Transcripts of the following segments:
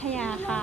ทยาค่ะ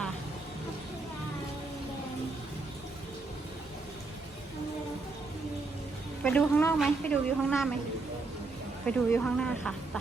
ไปดูข้างนอกไหมไปดูวิวข้างหน้าไหมไปดูวิวข้างหน้าค่ะไป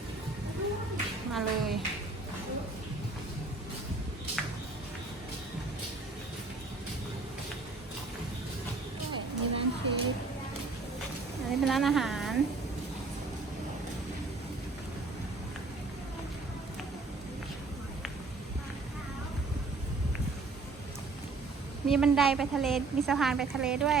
มีบันไดไปทะเล มีสะพานไปทะเลด้วย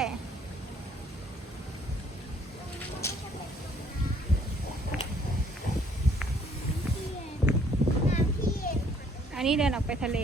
อันนี้เดินออกไปทะเล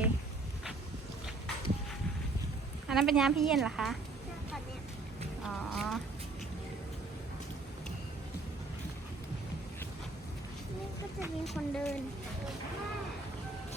อันนั้นเป็นยามพี่เย็นเหรอคะ อ๋อ นี่ก็จะมีคนเดิน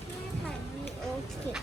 แม่ถ่ายวีโอเก็บ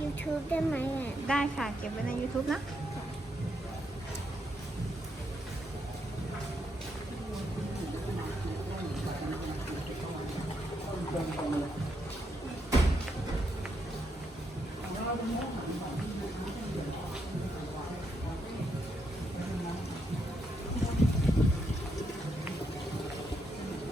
ยูทูบได้ไหมอะ ได้ค่ะ เก็บไว้ใน YouTube นะ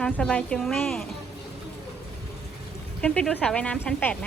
นอนสบายจึงแม่ ขึ้นไปดูสระว่ายน้ำชั้นแปดไหม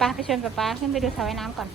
ป้าไปชวนป๊าป๊าขึ้นไปดูสระว่ายน้ำก่อน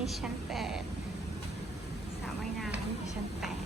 นี้ชั้นแปดสระว่ายน้ำชั้นแปด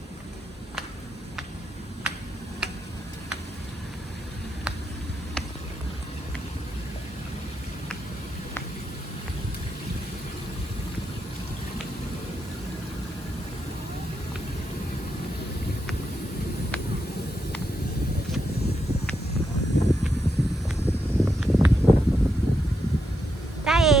จ้าเอ๋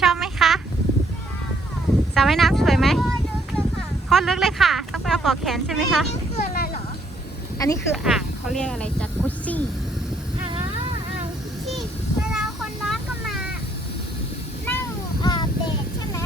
ชอบไหมคะสระว่ายน้ำสวยไหม โอ้ยลึกเลยค่ะ โคตรลึกเลยค่ะ ต้ องไปเอาปลอกแขนใช่ไหมคะนี่คืออะไรเหรออันนี้คืออ่างเขาเรียกอะไรจักกุซี่ อ่าอ่าที่เวลาคนร้อนก็มา นั่งอาบแดดใช่ไหม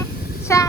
ใช่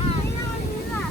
อ่าไม่เอานี้ล่ะ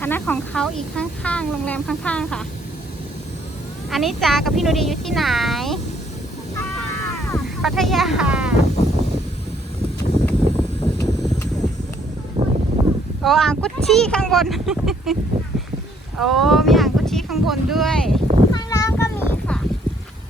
อันนั้นของเขาอีกข้างๆ โรงแรมข้างๆ ค่ะ อันนี้จากับพี่นูดีอยู่ที่ไหน ค่ะ พัทยา อ้อ่างกุชชี่ข้างบน โอ้มีอ่างกุชชี่ข้างบนด้วย ข้างล่างก็มีค่ะ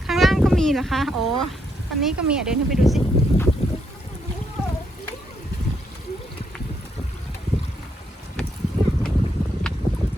ข้างล่างก็มีเหรอคะ โอ้ตอนนี้ก็มีอะเดินขึ้นไปดูสิ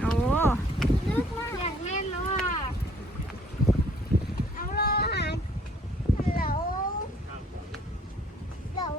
โอ้ ลึกมากอยากเล่นแล้วอะเอาเลยอาหารเดี๋ยวเดี๋ยว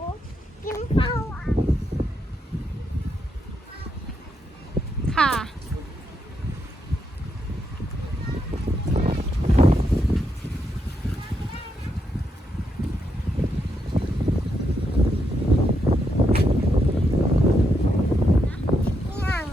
กินข้าวอะ ค่ะ มีอ่าง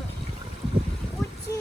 อุจิ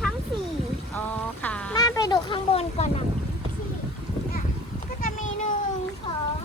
ทั้งสี่ อ๋อ ค่ะ แม่ไปดูข้างบนก่อนนะที่เนี่ยก็จะมีหนึ่งสอง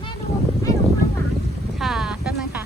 แม่ดูแม่ดูข้างหลัง ค่ะแป๊บนึงค่ะ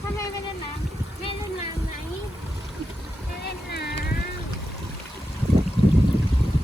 ถ้าแม่ไม่เล่นน้ำแม่เล่นน้ำไหมแม่เล่นน้ำ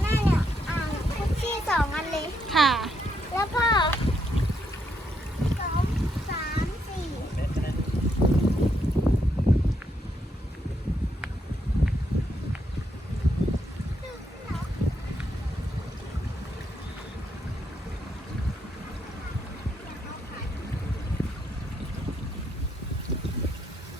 แม่เนี่ยอ่างคุกกี้สองอันเลย ค่ะ แล้วก็สองสามสี่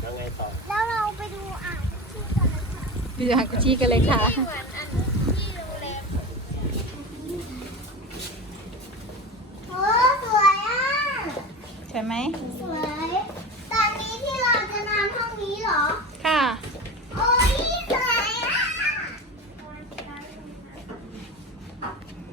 แล้วไงต่อ แล้วเราไปดูอ่างคุกกี้กันเลย ค่ะดูอ่างกุชชี่กันเลยค่ะเหมือนอันที่โรงแรมโอ้สวยอะ ใช่ไหม สวย ตอนนี้ที่เราจะนอนห้องนี้เหรอ ค่ะ โอ้ยสวยอะ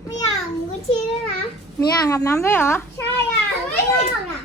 มีอ่างกุชชี่ด้วยนะ มีอ่างอาบน้ำด้วยเหรอ ใช่อะพี่หมากอะ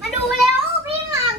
มาดูแล้วพี่หมาก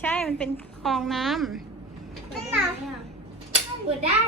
ใช่มันเป็นคลองน้เปิดได้ไหมอะเปิดได้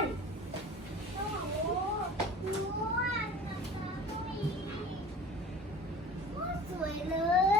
สวยเล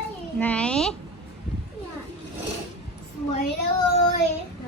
ยำไหนเนี่ยสวยเลยเ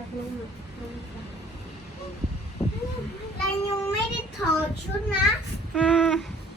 รายังไม่ได้ถอดชุดนะ อืม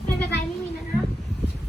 ไม่เป็นไรไม่มีนะครับ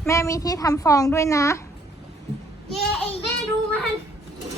แม่มีที่ทำฟองด้วยนะ เย้แม่ดูมัน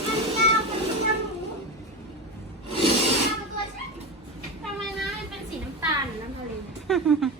มันยาวเป็นยาวหมูยาวเป็นตัวฉันทำไมนะมันเป็นสีน้ำตาลหรือน้ำทะ เลเนี่ย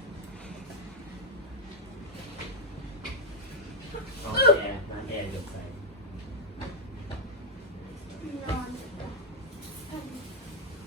เอาแอร์มาแอร์หยดใส่นอน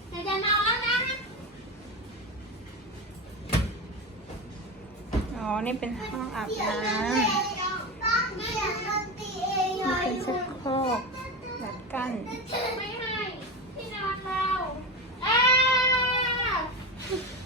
เดี๋ยวจะนอนแล้วนะอ๋อ นี่เป็นห้องอาบน้ำ เล่นต้องเดี๋ยวจะตีเอง นี่เป็นชักโครกแบบกั้น ไม่ให้ที่นอนเราอ้า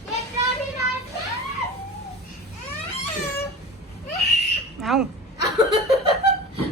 เด็กเดินที่นอนฉัน เอา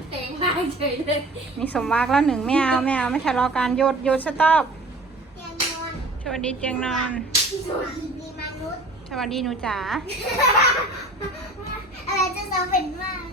เพลงพายเฉยเลยมีสมวักแล้วหนึ่งไม่เอาไม่เอาไม่ทะเลาะกันโยดโยดสต็อปอย่านอนสวัสดีเตียงนอน สวัสดีมนุษย์ สวัสดีหนูจ๋า อะไรจะสำเร็จมาก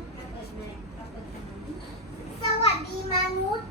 สวัสดีมนุษย์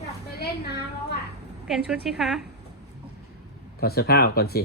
อยากไปเล่นน้ำแล้วอะ เปลี่ยนชุดสิคะ ถอดเสื้อผ้าออกก่อนสิ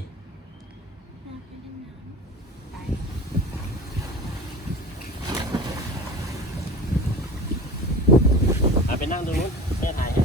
เอาไปนั่ งตรงนู้นแม่ถ่ายให้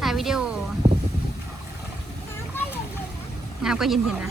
ถ่ายวิดีโอ น้ำก็เย็นๆนะ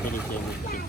ไม่ได้เจอมือปิด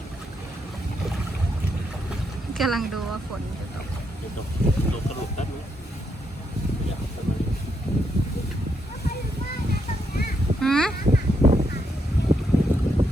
กำลังดูว่าฝนจะตก เดี๋ยวตกตกสรุปแป๊บนึงเดี๋ยวประมาณนี้ หืม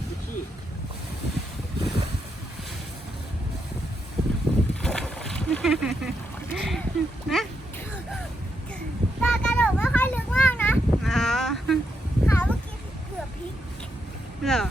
กุชชี่ นะตากระโดดไม่ค่อยลึกมากนะอ๋อขาเมื่อกี้เกือบพลิกเหรอ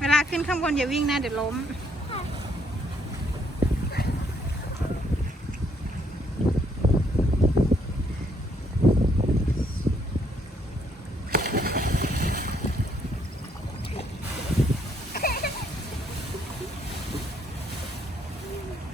เวลาขึ้นข้างบนอย่าวิ่งนะเดี๋ยวล้ม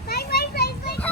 ไปไปไปไปไป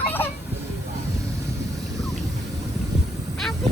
เอาไป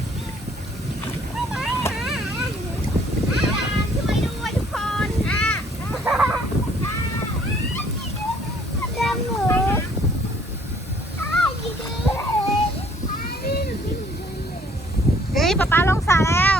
ช่วยด้วยทุกคนอะเรื่องหมูอ้าวยิงเลยอ้าวยิงเลย เฮ้ยป๊าป๊าลงสระแล้ว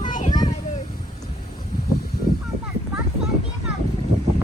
ไม่เห็นอะไรเลยทำแบบรถแค่ที่แบบ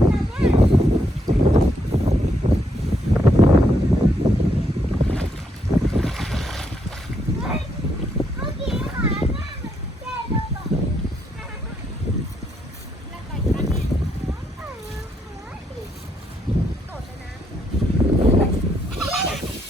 แบบเนี้ยเฮ้ยเมื่อกี้ขาหน้ามันแก้ดูก่อนแล้วไปกันเนี่ยเออเฮ้ยโดดเลยนะ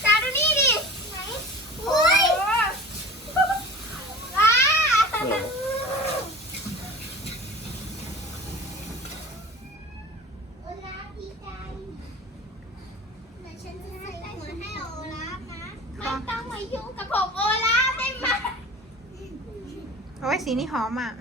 จาดูนี่ดิไหนอุ้ย ว้า โอลาฟดีใจแต่ฉันจะซื้อหัวให้โอลาฟนะ ไม่ต้องมา ยุ่งกับผมโอลาฟได้ไหมเอาไว้สีนี้หอมอะ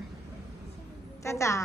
จ้าจ๋า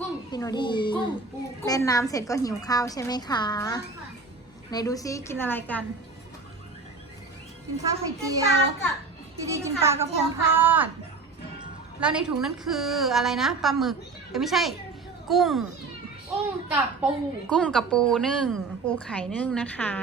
กุ้งพี่โนดีกุ้งปูเล่นน้ำเสร็จก็หิวข้าวใช่ไหมคะไหนดูซิกินอะไรกัน กินข้าวไข่เจียว กับดีดีกินปลากระพงทอด แล้วในถุงนั้นคืออะไรนะปลาหมึกเอ้ยไม่ใช่ กุ้ง กุ้งกับปูกุ้งกับปูนึ่ง ปูไข่นึ่งนะคะ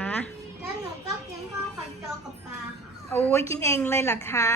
แล้วหนูก็กินข้าวไข่เจียวกับปลาค่ะ โอ้ยกินเองเลยเหรอคะ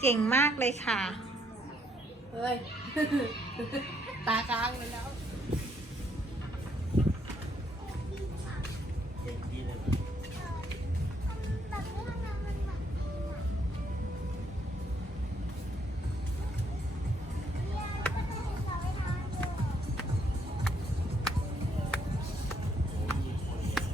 เก่งมากเลยค่ะ เฮ้ย ตากลางเลยแล้ว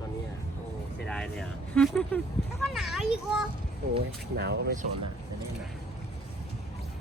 ตอนนี้อะโอ้เสียดายเลยอะแล้วก็หนาวอีกอะโอ้ยหนาวก็ไม่สนอะจะเล่นหนาว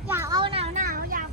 อยากเอาหนาวหนาวอยากเอาหนาวหนาวอีกมาก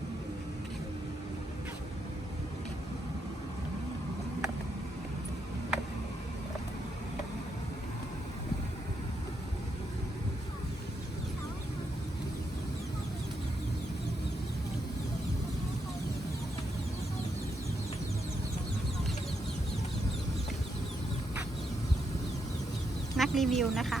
รีวิวนะคะ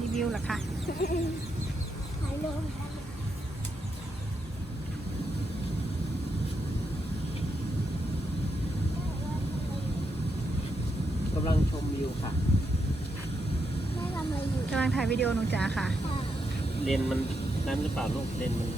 รีวิวเหรอคะฮัลโหลกำลังชมวิวค่ะแม่ทำอะไรอยู่กำลังถ่ายวิดีโอหนูจ๋าค่ะค่ะเลนมันนั่นหรือเปล่าลูกเลนมัน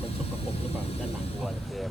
มันสกปรกหรือเปล่าด้านหลังกลัวเกิน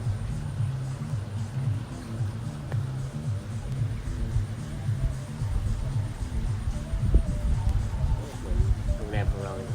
แรมของเราเลย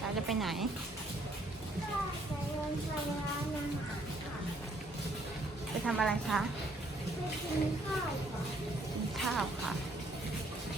เราจะไปไหน ไปเดินไปร้านอาหารค่ะไปทำอะไรคะไปกินข้าวค่ะกินข้าวค่ะ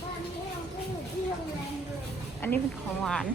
ตอนนี้เราก็อยู่ที่โรงแรมเลยอันนี้เป็นของหวาน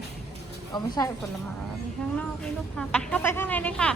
เราไม่ใช่ผลไม้มีข้างนอกมีลูกค้าไปเข้าไปข้างในเลยค่ะ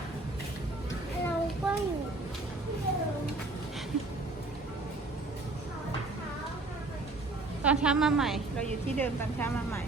เราก็อยู่ที่เดิมตอนเช้ามาใหม่ เราอยู่ที่เดิมตอนเช้ามาใหม่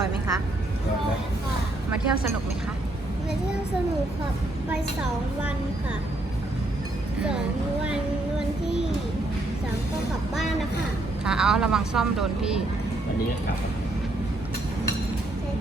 ร่อยไหมคะค่ะมาเที่ยวสนุกไหมคะ มาเที่ยวสนุกค่ะ ไปสองวันค่ะสองวันวันที่สองก็กลับบ้านนะคะค่ะ เอาระวังซ่อมโดนพี่ วันนี้ก็กลับมาใช่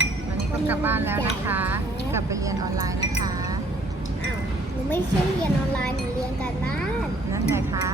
ๆวันนี้ก็กลับบ้านแล้วนะคะ กลับไปเรียนออนไลน์นะคะ อ้าว หนูไม่ใช่เรียนออนไลน์ หนูเรียนการบ้าน นั่นไงค่ะ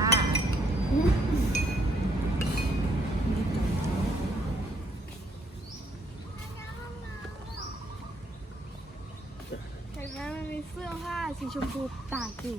แต่ นั้นมันมีเสื้อผ้าสีชมพูตากอยู่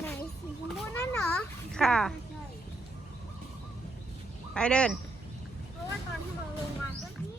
ไหนสีชมพูนั่นเหรอค่ะ ใช่ไปเดิน เพราะว่าตอนที่เราลงมาก็ที่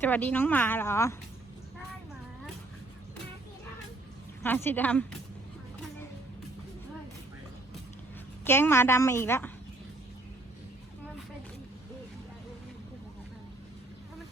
สวัสดีน้องหมาเหรอได้มามาที่ทำหมาสีดทะเลำแก๊งหมาดำมาอีกแล้ว มันเป็นอีกอีกอย่างหนึ่งที่บอกว่าถ้ามัน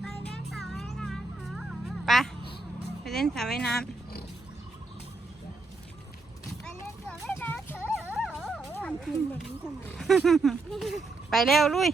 ไปเล่นสระว่ายน้ำเถอะ ไป ไป เล่นสระว่ายน้ไปเล่นสระว่ายน้ำเถอะทำคืนแบบนี้ทำไมำไปเร็วลุย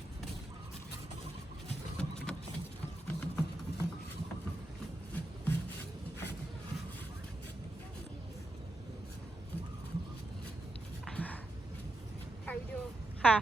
ใครดูค่ะ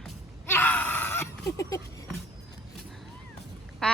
ไป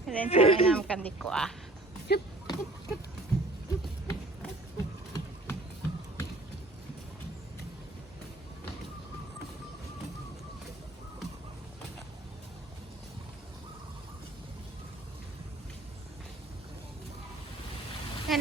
ไป เล่นสระว่ายน้ำกันดีกว่า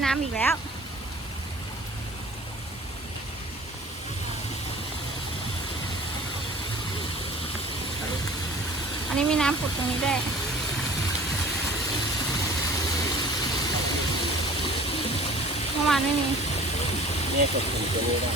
นน้ำอีกแล้ว อันนี้มีน้ำผุดตรงนี้ด้วยเมื่อวานไม่มีเนี่ยกดปุ่มตัวนี้ได้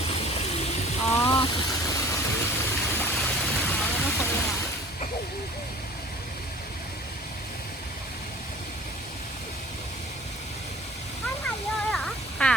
อ๋ออ๋อแล้วก็คนเดียว ถ้าถ่ายเยอะเหรอ ค่ะ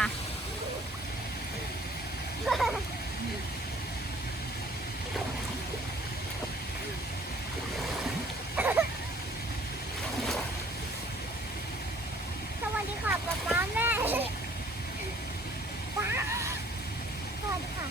สวัสดีค่ะป๊าป๊าแม่ป๊าสวัสดีค่ะ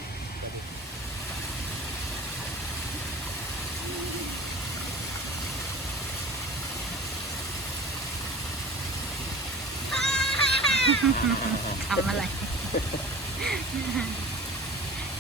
ทำอะไร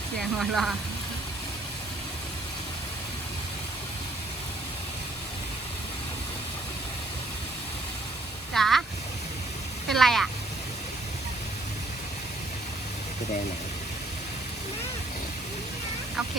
เสียงหัวเราะจ๋า ดงไหน โอเค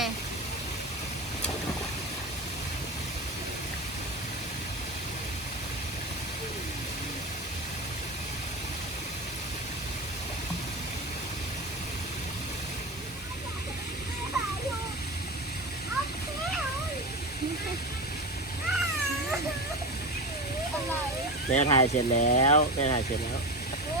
แม่ถ่ายเสร็จแล้วแม่ถ่ายเสร็จแล้วโอ้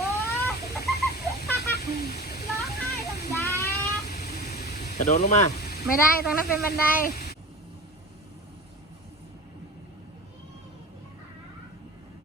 ยร้องไห้ทำไมกระโดดลงมา ไม่ได้ตรงนั้นเป็นบันได